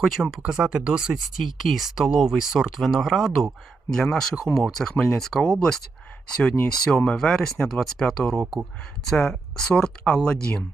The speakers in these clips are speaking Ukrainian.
Хочу вам показати досить стійкий столовий сорт винограду для наших умов. Це Хмельницька область. Сьогодні 7 вересня 2025 року. Це сорт Алладін.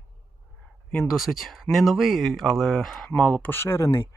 Він досить не новий, але мало поширений.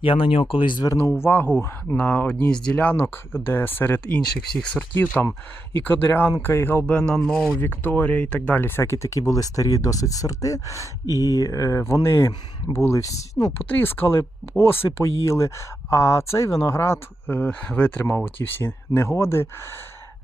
Я на нього колись звернув увагу на одній з ділянок, де серед інших всіх сортів там і Кадрянка, і Галбена Ноу, Вікторія і так далі. Всякі такі були старі досить сорти. І е, вони були всі, ну, потріскали, оси поїли. А цей виноград е, витримав ті всі негоди.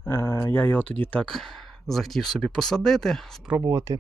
Е, я його тоді так захотів собі посадити, спробувати.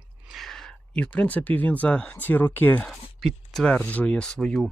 І, в принципі, він за ці роки підтверджує свою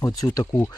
оцю таку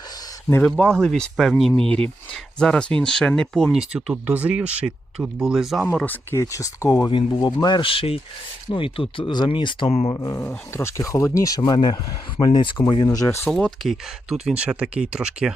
невибагливість в певній мірі. Зараз він ще не повністю тут дозрівший. Тут були заморозки, частково він був обмерший. Ну і тут за містом е, трошки холодніше. У мене в Хмельницькому він вже солодкий. Тут він ще такий трошки.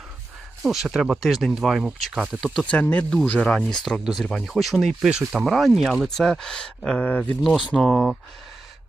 Ну, ще треба тиждень-два йому почекати. Тобто це не дуже ранній строк дозрівання. Хоч вони і пишуть там ранні, але це е, відносно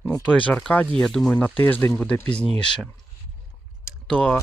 ну, той ж Аркадій, я думаю, на тиждень буде пізніше. То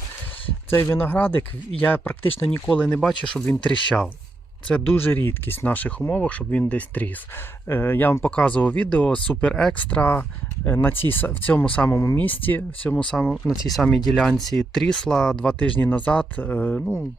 цей виноградик я практично ніколи не бачу, щоб він тріщав. Це дуже рідкість в наших умовах, щоб він десь тріс. Е, Я вам показував відео супер екстра е, на цій, в цьому самому місці, в цьому самому, на цій самій ділянці трісла два тижні назад, е, ну,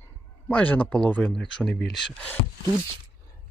майже наполовину, якщо не більше. Тут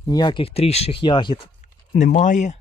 ніяких тріщих ягід немає.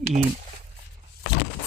І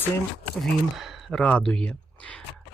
цим він радує.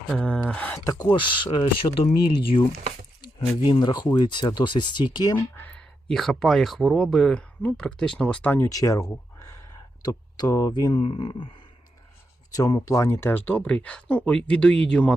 Е, також е, щодо мільдю, він рахується досить стійким і хапає хвороби ну, практично в останню чергу. Тобто він в цьому плані теж добрий. Ну, від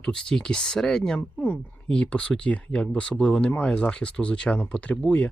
тут стійкість середня, ну, її по суті якби особливо немає, захисту, звичайно, потребує.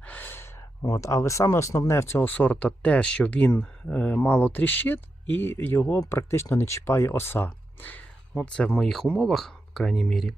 От, але саме основне в цього сорта те, що він е, мало тріщить і його практично не чіпає оса. Оце в моїх умовах, в крайній мірі.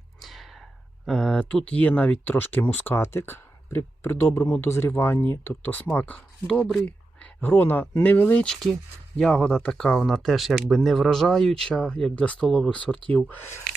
Е, Тут є навіть трошки мускатик при, при доброму дозріванні, тобто смак добрий. Грона невеличкі, ягода така, вона теж якби не вражаюча, як для столових сортів.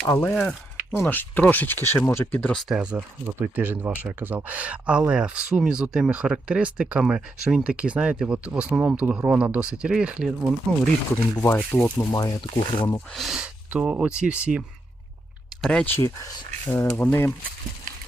Але ну, ж трошечки ще може підросте за, за той тиждень-два, що я казав. Але в сумі з тими характеристиками, що він такий, знаєте, от в основному тут грона досить рихлі, вон, ну, рідко він буває плотно має таку грону. То оці всі речі, е, вони,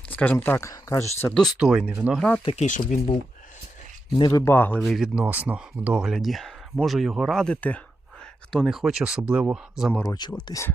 скажімо так, кажуть, це достойний виноград, такий, щоб він був невибагливий відносно в догляді. Можу його радити, хто не хоче особливо заморочуватись.